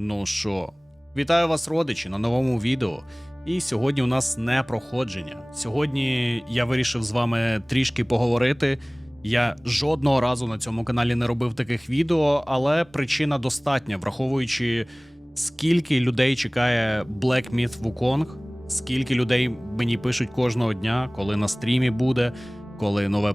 Ну що, вітаю вас, родичі, на новому відео. І сьогодні у нас не проходження. Сьогодні я вирішив з вами трішки поговорити. Я жодного разу на цьому каналі не робив таких відео, але причина достатня, враховуючи, скільки людей чекає Black Myth Wukong, скільки людей мені пишуть кожного дня, коли на стрімі буде, коли нове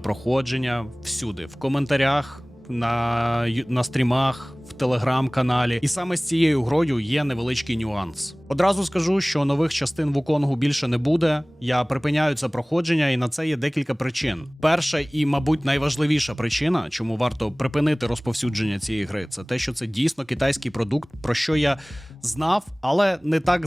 проходження, всюди, в коментарях, на, на стрімах, телеграм-каналі. І саме з цією грою є невеличкий нюанс. Одразу скажу, що нових частин Вуконгу більше не буде. Я припиняю це проходження, і на це є декілька причин. Перша і, мабуть, найважливіша причина, чому варто припинити розповсюдження цієї гри, це те, що це дійсно китайський продукт, про що я знав, але не так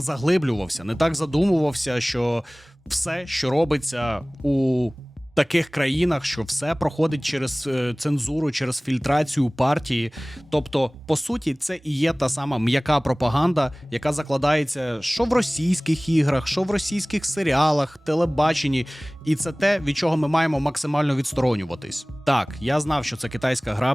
заглиблювався, не так задумувався, що все, що робиться у таких країнах, що все проходить через е, цензуру, через фільтрацію партії. Тобто, по суті, це і є та сама м'яка пропаганда, яка закладається що в російських іграх, що в російських серіалах, телебаченні, і це те, від чого ми маємо максимально відсторонюватись. Так, я знав, що це китайська гра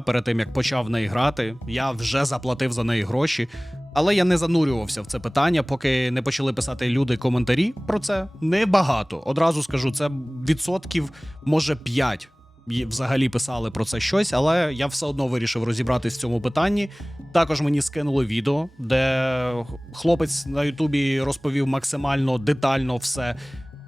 перед тим як почав в неї грати. Я вже заплатив за неї гроші. Але я не занурювався в це питання, поки не почали писати люди коментарі про це. Небагато. Одразу скажу, це відсотків, може 5 взагалі писали про це щось, але я все одно вирішив розібратись в цьому питанні. Також мені скинули відео, де хлопець на Ютубі розповів максимально детально все.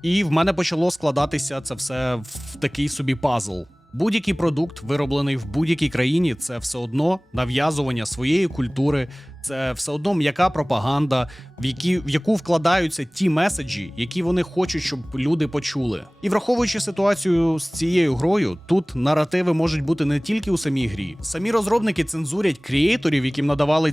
І в мене почало складатися це все в такий собі пазл. Будь-який продукт, вироблений в будь-якій країні, це все одно нав'язування своєї культури, це все одно м'яка пропаганда, в, які, в яку вкладаються ті меседжі, які вони хочуть, щоб люди почули. І враховуючи ситуацію з цією грою, тут наративи можуть бути не тільки у самій грі. Самі розробники цензурять креаторів, яким надавали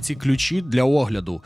ці ключі для огляду.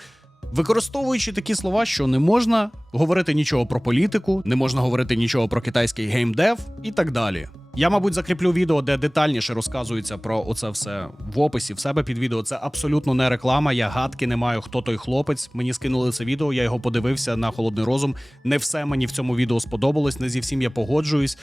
Використовуючи такі слова, що не можна говорити нічого про політику, не можна говорити нічого про китайський геймдев і так далі. Я, мабуть, закріплю відео, де детальніше розказується про оце все в описі в себе під відео. Це абсолютно не реклама. Я гадки не маю, хто той хлопець. Мені скинули це відео, я його подивився на холодний розум. Не все мені в цьому відео сподобалось, не зі всім я погоджуюсь,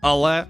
але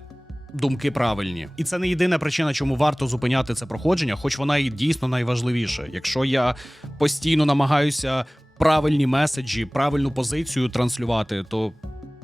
думки правильні. І це не єдина причина, чому варто зупиняти це проходження, хоч вона і дійсно найважливіша. Якщо я постійно намагаюся правильні меседжі, правильну позицію транслювати, то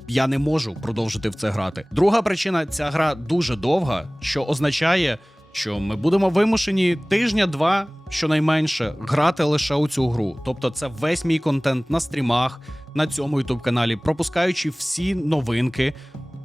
я не можу продовжити в це грати. Друга причина ця гра дуже довга, що означає, що ми будемо вимушені тижня-два, щонайменше, грати лише у цю гру. Тобто, це весь мій контент на стрімах, на цьому ютуб каналі, пропускаючи всі новинки,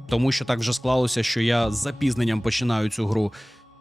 тому що так вже склалося, що я з запізненням починаю цю гру.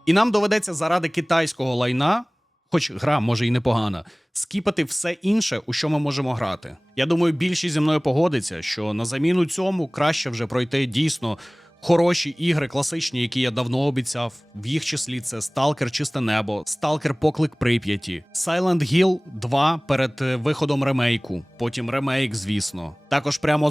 І нам доведеться заради китайського лайна, хоч гра може і непогана, скіпати все інше, у що ми можемо грати. Я думаю, більшість зі мною погодиться, що на заміну цьому краще вже пройти дійсно. Хороші ігри, класичні, які я давно обіцяв. В їх числі це Stalker Чисте Небо, Stalker Поклик Прип'яті, Silent Hill 2 перед е, виходом ремейку, потім ремейк, звісно. Також прямо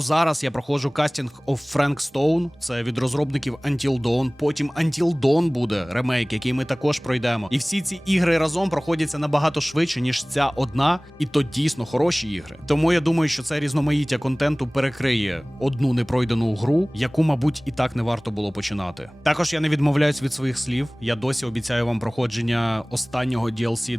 зараз я проходжу кастинг of Frank Stone, це від розробників Until Dawn. Потім Until Dawn буде ремейк, який ми також пройдемо. І всі ці ігри разом проходяться набагато швидше, ніж ця одна, і то дійсно хороші ігри. Тому я думаю, що це різноманіття контенту перекриє одну непройдену гру, яку, мабуть, і так не варто було починати. Також я не відмовляюсь від своїх слів. Я досі обіцяю вам проходження останнього DLC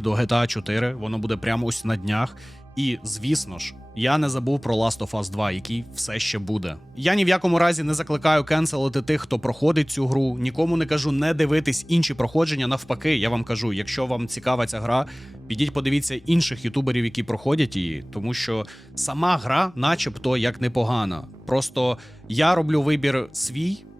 до GTA 4. Воно буде прямо ось на днях. І звісно ж, я не забув про Last of Us 2, який все ще буде. Я ні в якому разі не закликаю кенселити тих, хто проходить цю гру. Нікому не кажу не дивитись інші проходження. Навпаки, я вам кажу, якщо вам цікава ця гра, підіть подивіться інших ютуберів, які проходять її, тому що сама гра, начебто, як непогана. Просто я роблю вибір свій.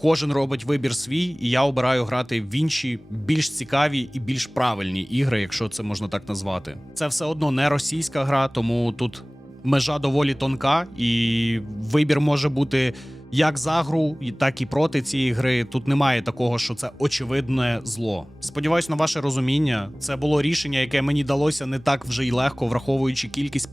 Кожен робить вибір свій, і я обираю грати в інші більш цікаві і більш правильні ігри, якщо це можна так назвати. Це все одно не російська гра, тому тут межа доволі тонка, і вибір може бути як за гру, так і проти цієї гри. Тут немає такого, що це очевидне зло. Сподіваюсь на ваше розуміння. Це було рішення, яке мені далося не так вже й легко, враховуючи кількість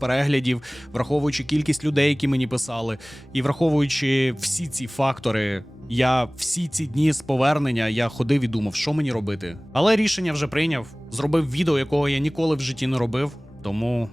переглядів, враховуючи кількість людей, які мені писали, і враховуючи всі ці фактори. Я всі ці дні з повернення я ходив і думав, що мені робити. Але рішення вже прийняв. Зробив відео, якого я ніколи в житті не робив. Тому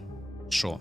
що?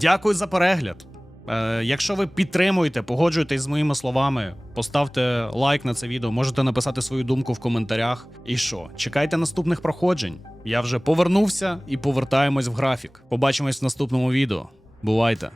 Дякую за перегляд. Е, якщо ви підтримуєте, погоджуєтесь з моїми словами, поставте лайк на це відео, можете написати свою думку в коментарях. І що? Чекайте наступних проходжень. Я вже повернувся і повертаємось в графік. Побачимось в наступному відео. Бувайте!